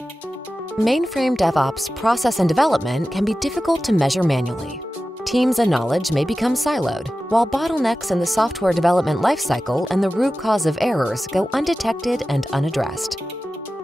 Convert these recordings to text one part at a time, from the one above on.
Mainframe DevOps process and development can be difficult to measure manually. Teams and knowledge may become siloed, while bottlenecks in the software development lifecycle and the root cause of errors go undetected and unaddressed.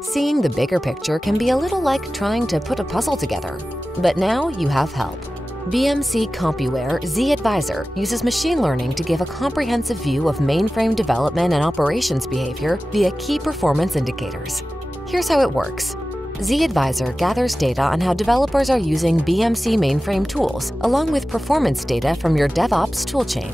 Seeing the bigger picture can be a little like trying to put a puzzle together, but now you have help. BMC Compuware Z Advisor uses machine learning to give a comprehensive view of mainframe development and operations behavior via key performance indicators. Here's how it works. zAdviser gathers data on how developers are using BMC mainframe tools, along with performance data from your DevOps toolchain.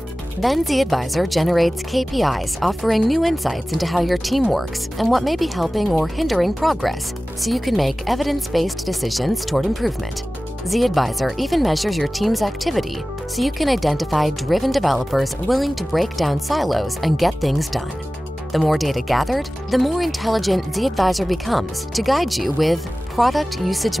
Then zAdviser generates KPIs offering new insights into how your team works and what may be helping or hindering progress, so you can make evidence-based decisions toward improvement. zAdviser even measures your team's activity, so you can identify driven developers willing to break down silos and get things done. The more data gathered, the more intelligent zAdviser becomes to guide you with product usage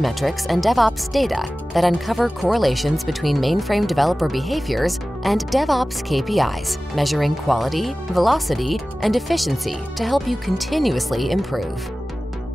metrics and DevOps data that uncover correlations between mainframe developer behaviors and DevOps KPIs, measuring quality, velocity, and efficiency to help you continuously improve.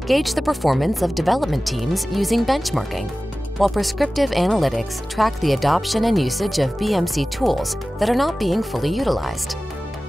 Gauge the performance of development teams using benchmarking, while prescriptive analytics track the adoption and usage of BMC tools that are not being fully utilized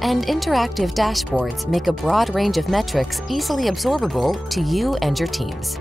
and interactive dashboards make a broad range of metrics easily absorbable to you and your teams.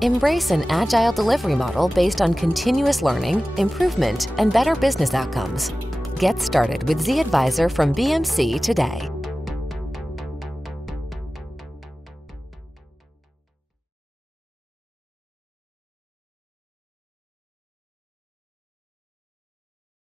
Embrace an agile delivery model based on continuous learning, improvement, and better business outcomes. Get started with zAdviser from BMC today.